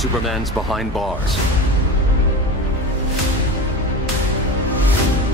Superman's behind bars.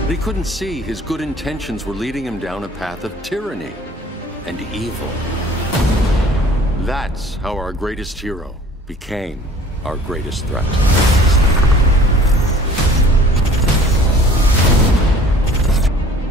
He couldn't see his good intentions were leading him down a path of tyranny and evil. That's how our greatest hero became our greatest threat.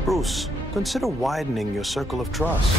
Bruce, consider widening your circle of trust.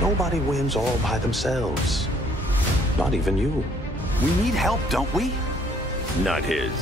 Nobody wins all by themselves. Not even you. We need help, don't we? Not his.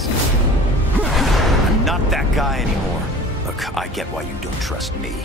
I'm not that guy anymore. Look, I get why you don't trust me.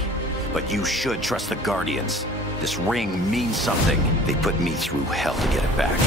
But you should trust the Guardians. This ring means something. They put me through hell to get it back.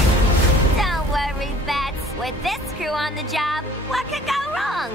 Don't worry, Bats. With this crew on the job, what could go wrong?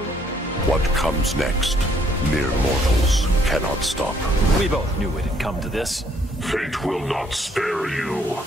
What comes next? Mere mortals cannot stop. We both knew it had come to this. Fate will not spare you.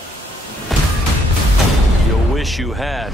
You'll wish you had.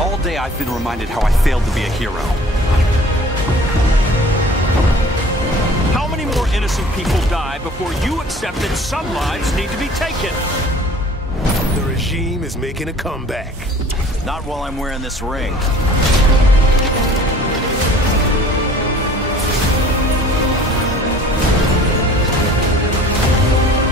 All day I've been reminded how I failed to be a hero. How many more innocent people die before you accept that some lives need to be taken? The regime is making a comeback. Not while I'm wearing this ring.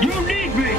You need me.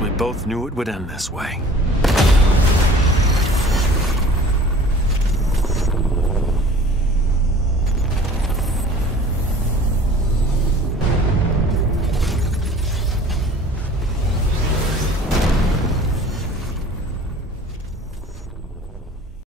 We both knew it would end this way.